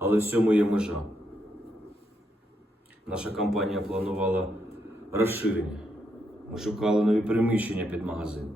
Але всьому є межа. Наша компанія планувала розширення. Ми шукали нові приміщення під магазин.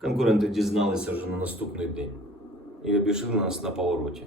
Конкуренти дізналися вже на наступний день і обійшли нас на повороті.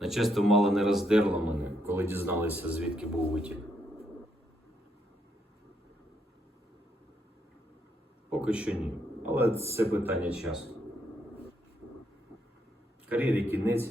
Начальство мало не роздерло мене, коли дізналися, звідки був витік. Поки що ні. Але це питання часу. Кар'єрі кінець,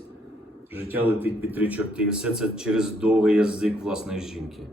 життя летить під три чорти, і все це через довгий язик власної жінки.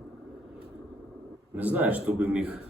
Не знаєш, хто би міг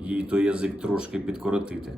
їй той язик трошки підкоротити.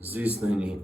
Звісно, ні.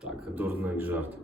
Так, дурний жарт.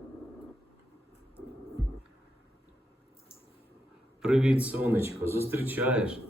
Привіт, сонечко, зустрічаєш?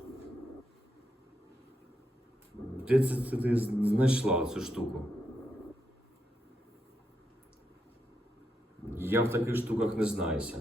Де це ти, знайшла цю штуку? Я в таких штуках не знаюся.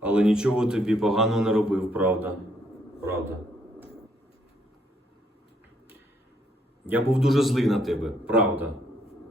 Але нічого тобі поганого не робив, правда. Правда. Я був дуже злий на тебе, правда.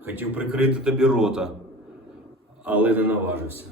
Хотів прикрити тобі рота, але не наважився.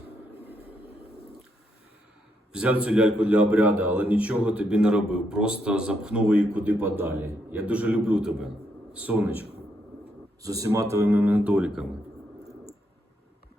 Взяв цю ляльку для обряду, але нічого тобі не робив. Просто запхнув її куди подалі. Я дуже люблю тебе, сонечко, з усіма твоїми недоліками.